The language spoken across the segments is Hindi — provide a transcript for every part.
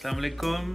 असलकुम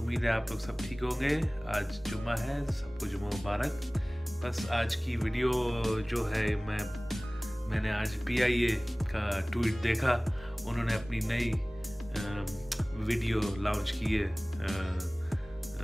उम्मीद है आप लोग सब ठीक होंगे। आज जुम्मा है, सबको जुम्मा मुबारक। बस आज की वीडियो जो है, मैं, मैंने आज पीआईए का ट्वीट देखा। उन्होंने अपनी नई वीडियो लॉन्च की है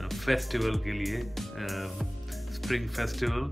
फेस्टिवल के लिए स्प्रिंग फेस्टिवल।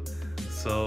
सो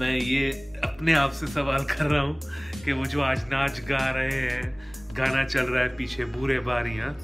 मैं ये अपने आप से सवाल कर रहा हूँ कि वो जो आज नाच गा रहे हैं गाना चल रहा है पीछे बुरे बारियाँ।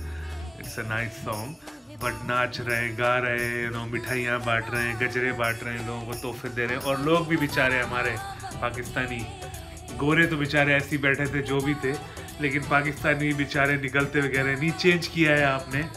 It's a nice song but नाच रहे हैं, गा रहे हैं नो मिठाइयाँ बांट रहे हैं, गजरे बांट रहे हैं, लोगों को तोहफे दे रहे हैं। और लोग भी बेचारे हमारे, पाकिस्तानी। गोरे तो बेचारे ऐसे ही बैठे थे, जो भी थे। लेकिन पाकिस्तानी बेचारे निकलते वगैरह नहीं। चेंज किया है आपने।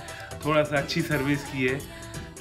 थोड़ा सा अच्छी सर्विस की है।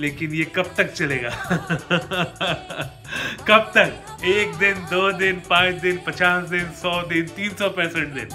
लेकिन ये कब तक चलेगा? कब तक? एक दिन, दो दिन, पाँच दिन, पचास दिन, सौ दिन, तीन सौ पैंसठ दिन।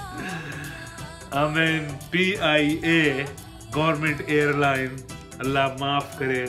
आमीन P I A government airline अल्लाह माफ़ करे।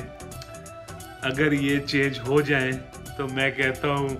अगर ये चेंज हो जाए तो मैं कहता हूँ,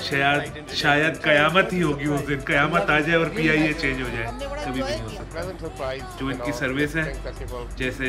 शायद शायद कयामत ही होगी उस दिन। कयामत आ जाए और पी आई ए चेंज हो जाए। कभी भी नहीं हो सकता। जो इनकी सर्विस है, जैसे,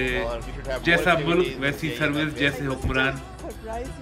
जैसा मुल्क, वैसी सर्विस जैसे हुक्मरान।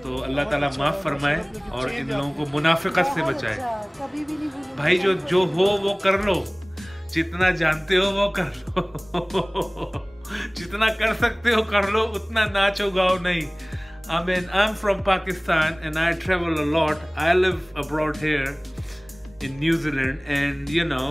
तो अल्लाह ताला माफ़ फरमाए और इन लोगों को मुनाफिकत से बचाए। भाई, जो जो हो, वो कर लो। जितना जानते हो वो कर लो। जितना कर सकते हो कर लो उतना नाचो गाओ नहीं। I mean, I'm from Pakistan and I travel a lot. I live abroad here in New Zealand and you know,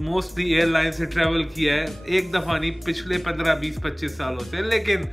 mostly airline से ट्रैवल किया है एक दफ़ा नहीं पिछले 15 20 25 सालों से। लेकिन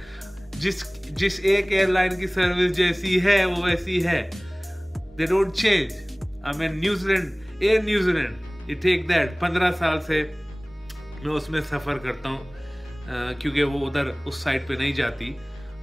जिस जिस एक एयरलाइन की सर्विस जैसी है वो वैसी है। They don't change I mean New Zealand Air New Zealand take that पंद्रह साल से मैं उसमें सफ़र करता हूँ क्योंकि वो उधर उस साइड पे नहीं जाती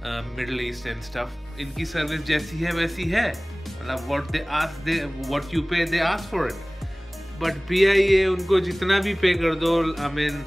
मिडल ईस्ट एंड स्टफ़ इनकी सर्विस जैसी है, वैसी है। मतलब what they ask they what you pay they ask for it but P I A उनको जितना भी पे कर दो आई मीन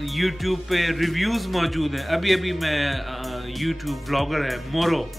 यूट्यूब पे रिव्यूज़ मौजूद हैं। अभी अभी मैं यूट्यूब ब्लॉगर है मोरो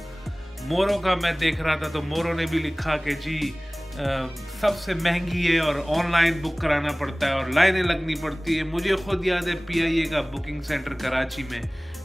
मोरो का मैं देख रहा था तो मोरो ने भी लिखा कि, जी सबसे महँगी है और ऑनलाइन बुक कराना पड़ता है और लाइनें लगनी पड़ती है। मुझे खुद याद है पीआईए का बुकिंग सेंटर कराची में।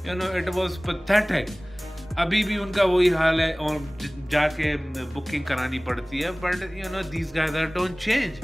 You know it was pathetic अभी भी उनका वही हाल है और जाके बुकिंग करानी पड़ती है। But you know these guys are don't change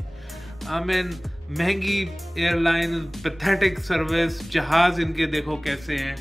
I mean महँगी एयरलाइन पथेटिक सर्विस जहाज़ इनके देखो कैसे हैं।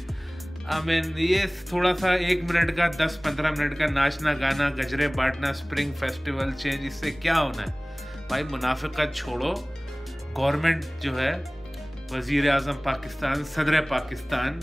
आई मीन ये थोड़ा सा एक मिनट का दस पंद्रह मिनट का नाचना, गाना, गजरे बांटना स्प्रिंग फेस्टिवल चेंज इससे क्या होना है? भाई मुनाफिकत छोड़ो। गवर्नमेंट जो है वज़ीर अजम पाकिस्तान, सदर Pakistan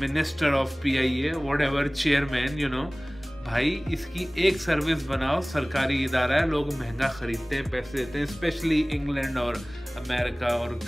minister of P I A whatever chairman you know भाई, इसकी एक सर्विस बनाओ, सरकारी इदारा है, लोग महँगा ख़रीदते हैं, पैसे देते हैं स्पेशली इंग्लैंड और अमेरिका और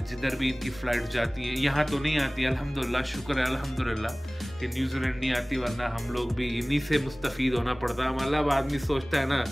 जिधर भी इनकी फ़्लाइट जाती है। यहाँ तो नहीं आती अल्हम्दुलिल्लाह शुक्र है अल्हम्दुलिल्लाह कि न्यूजीलैंड नहीं आती, वरना हम लोग भी इन्हीं से मुस्तफ़ होना पड़ता। मतलब आदमी सोचता है ना,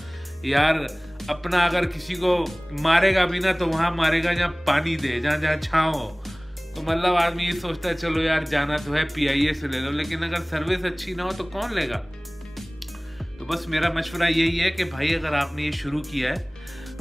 यार, अपना अगर किसी को मारेगा भी ना तो वहाँ मारेगा, जहाँ पानी दे, जहाँ जहाँ छाँव तो मतलब आदमी ये सोचता है, चलो यार, जाना तो है, पीआईए से ले लो, लेकिन अगर सर्विस अच्छी ना हो तो कौन लेगा? तो बस मेरा मशवरा यही है कि भाई, अगर आपने ये शुरू किया है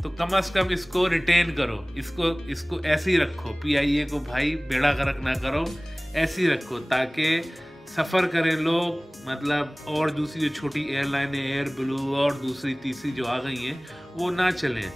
तो कम अज कम इसको रिटेन करो। इसको इसको ऐसे ही रखो। पीआईए को भाई बेड़ा गर्क ना करो। ऐसे ही रखो ताकि सफ़र करें लोग मतलब और दूसरी जो छोटी एयरलाइन एयर ब्लू और दूसरी, तीसरी जो आ गई हैं, वो ना चलें।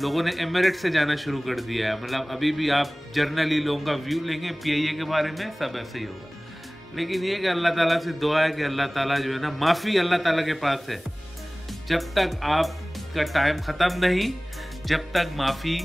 लोगों ने एमरेट से जाना शुरू कर दिया है। मतलब अभी भी आप जर्नली लोगों का व्यू लेंगे PIA के बारे में, सब ऐसे ही होगा। लेकिन ये कि अल्लाह ताला से दुआ है कि अल्लाह ताला जो है ना, माफ़ी अल्लाह ताला के पास है। जब तक आपका टाइम ख़त्म नहीं, जब तक माफ़ी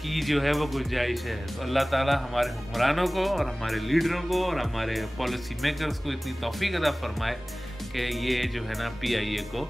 की जो है वो गुंजाइश है। तो अल्लाह ताला हमारे हुक्मरानों को और हमारे लीडरों को और हमारे पॉलिसी मेकर्स को इतनी तोफ़ी अदा फरमाए कि ये जो है ना पी आई ए को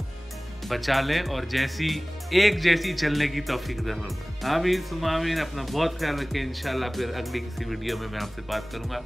बचा लें और जैसी, एक जैसी चलने की तोफ़ी अदा फरमाए। आमीन सुमामीन अपना बहुत ख्याल रखें। इन फिर अगली किसी वीडियो में मैं आपसे बात करूँगा।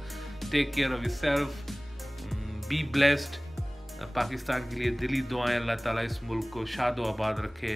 Take care of self be blessed Pakistan के लिए दिली दुआएँ, अल्लाह ताला इस मुल्क को शाद आबाद रखे।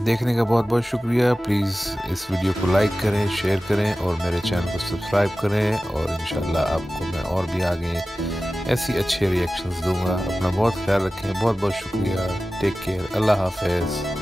देखने का बहुत बहुत शुक्रिया। प्लीज़ इस वीडियो को लाइक करें शेयर करें और मेरे चैनल को सब्सक्राइब करें और इन आपको मैं और भी आगे ऐसी अच्छे रिएक्शंस दूँगा। अपना बहुत ख्याल रखें, बहुत बहुत शुक्रिया। टेक केयर अल्लाह हाफिज़।